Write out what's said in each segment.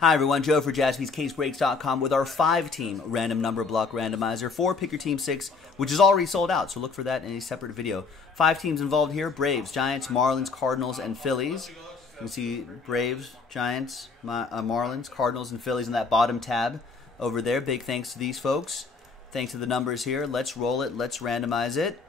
Hi everyone, Joe for jaspyscasebreaks.com with our five-team random number block randomizer for Pick Your Team 6, which is already sold out, so look for that in a separate video. Five teams involved here, Braves, Giants, Marlins, Cardinals, and Phillies. You can see Braves, Giants, uh, Marlins, Cardinals, and Phillies in that bottom tab over there. Big thanks to these folks. Thanks to the numbers here. Let's roll it. Let's randomize it.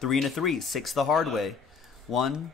Three and a three. Six the hard way. One,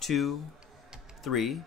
two, three,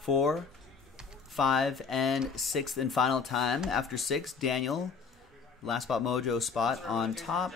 four, five, and sixth and final time. After six, Daniel, last spot mojo spot on top.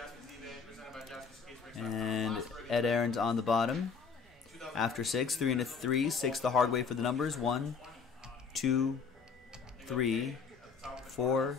And Ed Aaron's on the bottom. After six, three and a three, six the hard way for the numbers. One, two, three, four,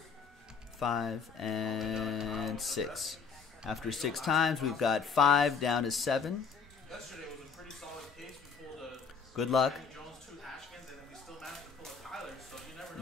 five, and six. After six times, we've got five down to seven. Good luck.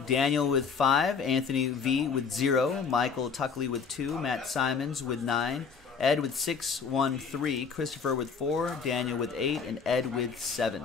Daniel with five, Anthony V with zero, Michael Tuckley with two, Matt Simons with nine, Ed with six, one, three, Christopher with four, Daniel with eight, and Ed with seven.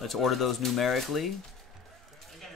Let's order those numerically.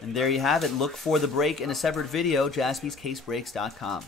And there you have it. Look for the break in a separate video, jaspyscasebreaks.com.